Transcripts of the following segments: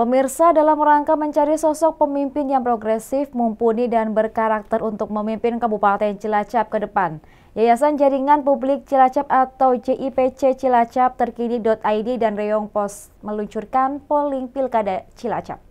Pemirsa dalam rangka mencari sosok pemimpin yang progresif, mumpuni dan berkarakter untuk memimpin Kabupaten Cilacap ke depan. Yayasan Jaringan Publik Cilacap atau JIPC Cilacap terkini.id dan Reong Pos meluncurkan polling Pilkada Cilacap.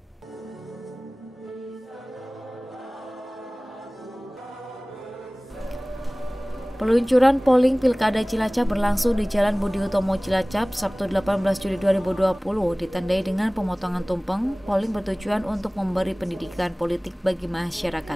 Peluncuran polling Pilkada Cilacap berlangsung di Jalan Budi Utomo Cilacap Sabtu 18 Juli 2020 ditandai dengan pemotongan tumpeng. Polling bertujuan untuk memberi pendidikan politik bagi masyarakat,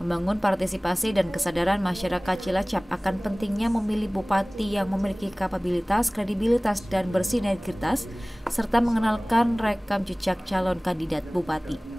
membangun partisipasi dan kesadaran masyarakat Cilacap akan pentingnya memilih bupati yang memiliki kapabilitas, kredibilitas dan bersinergitas serta mengenalkan rekam jejak calon kandidat bupati.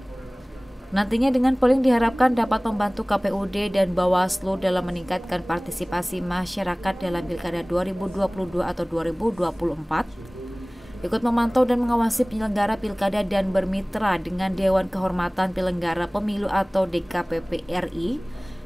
Nantinya dengan polling diharapkan dapat membantu KPUD dan Bawaslu dalam meningkatkan partisipasi masyarakat dalam Pilkada 2022 atau 2024, ikut memantau dan mengawasi penyelenggara Pilkada dan bermitra dengan Dewan Kehormatan Penyelenggara Pemilu atau DKPP RI.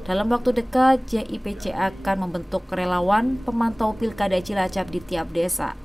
Dalam waktu dekat, JIPC akan membentuk relawan pemantau Pilkada Cilacap di tiap desa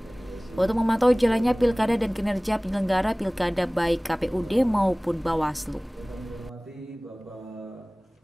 untuk memantau jalannya Pilkada dan kinerja penyelenggara Pilkada baik KPUD maupun Bawaslu.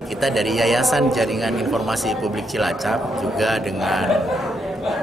Kita dari Yayasan Jaringan Informasi Publik Cilacap juga dengan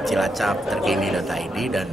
Cilacap terkini.id dan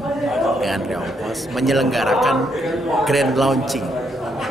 dengan Reompos menyelenggarakan grand launching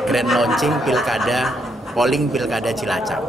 grand launching pilkada polling pilkada Cilacap.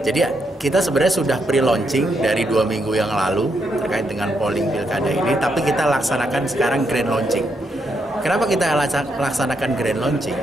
Jadi kita sebenarnya sudah pre-launching dari dua minggu yang lalu terkait dengan polling pilkada ini, tapi kita laksanakan sekarang grand launching. Kenapa kita laksanakan grand launching?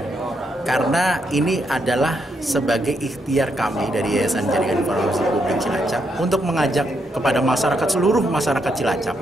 Karena ini adalah sebagai ikhtiar kami dari Yayasan Jaringan Informasi Publik Cilacap untuk mengajak kepada masyarakat seluruh masyarakat Cilacap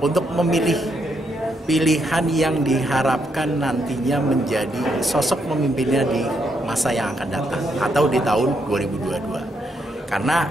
untuk memilih pilihan yang diharapkan nantinya menjadi sosok pemimpinnya di masa yang akan datang atau di tahun 2022. Karena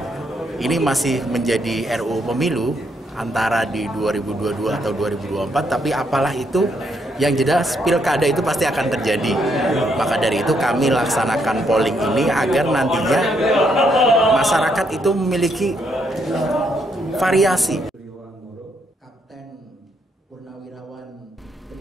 ini masih menjadi RUU pemilu antara di 2022 atau 2024 tapi apalah itu yang jelas pilkada itu pasti akan terjadi. Maka dari itu kami laksanakan polling ini agar nantinya masyarakat itu memiliki variasi.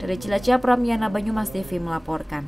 Dari Cilacap, ramiana Banyumas TV melaporkan.